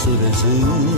surâzând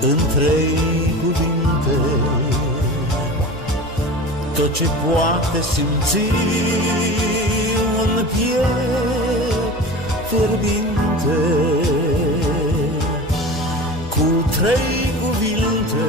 În trei cuvinte Tot ce poate simți un piept fierbinte. Cu trei cuvinte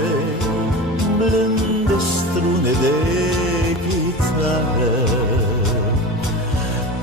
blânde strune de chitară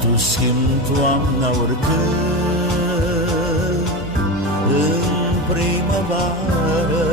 Tu schimbi toamna oricând în primăvară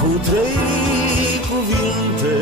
Cu trei cuvinte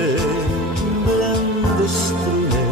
blânde strune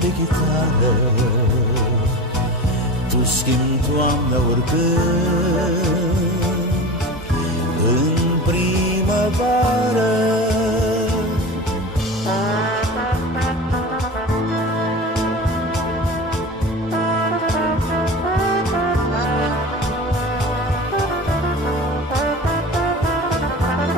de chitară. Tu schimbi toamna oricând. În primăvară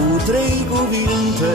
Cu trei cuvinte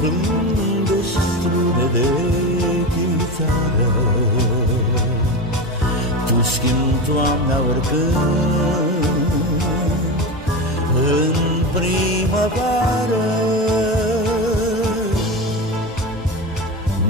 blânde strune de chitară Tu schimbi toamna oricând În primăvară.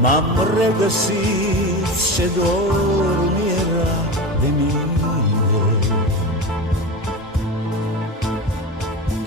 M-am regăsit ce dor mi era de mine.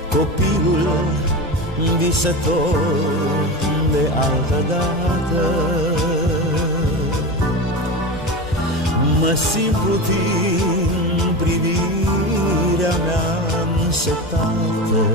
Copilul visător de altă dată. Mă simt puțin privirea mea însetată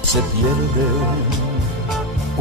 Se pierde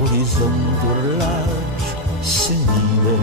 orizontul larg senile.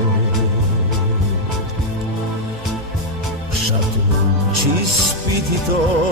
Și atunci ispititor în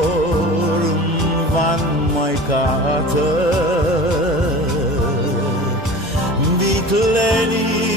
van mai cată Vicleniți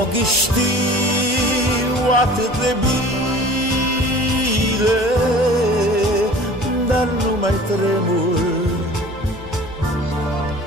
ochii știu atât de bine Dar nu mai tremur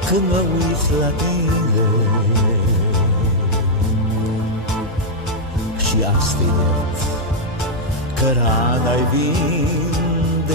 când mă uit la tine. Și astăzi că rana-i vindecată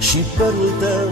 Și părul tău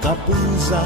ca pânza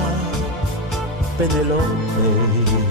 Penelopei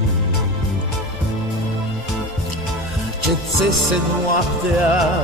Ce țese noaptea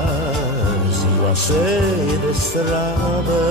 ziua se destramă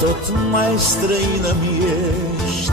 Tot mai străină mi ești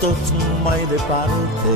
tot mai departe.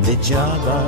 Degeaba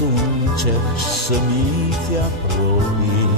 tu încerci să mi te apropii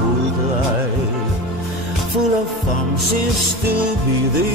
good life Full of fun seems to be the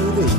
idea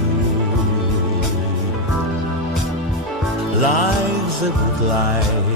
Life's a good life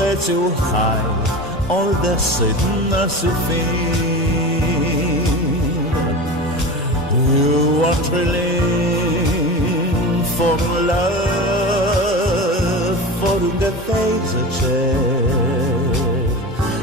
Let you hide all the sadness you feel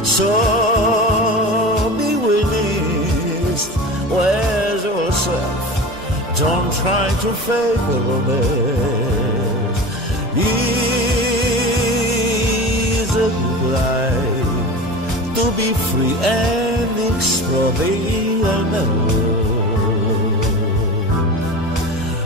So be willing Where's yourself? Don't try to fake a romance is life to be free and explore the unknown.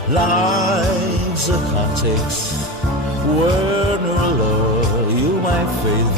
Life's a context where no love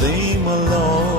them alone.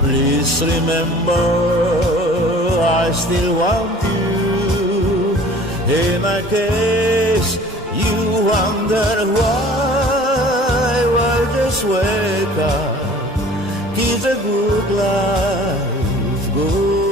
Please remember, I still want you. In my case, you wonder why. Well, just wake up. It's a good life. Goodbye.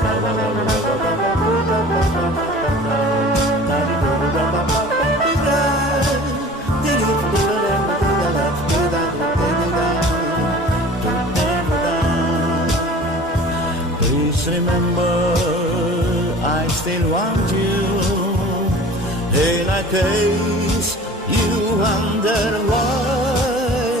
A case you wonder why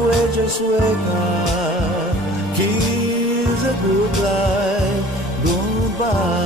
we just wake up. Kiss a goodbye. Goodbye.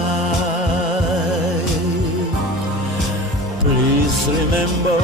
Please remember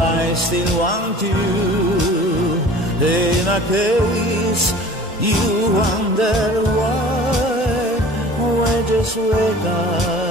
I still want you. In a case you wonder why we just wake up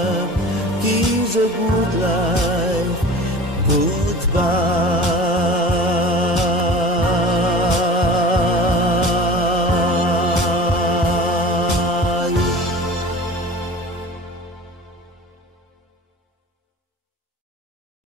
a good life. Goodbye